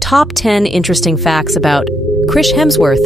Top 10 interesting facts about Chris Hemsworth.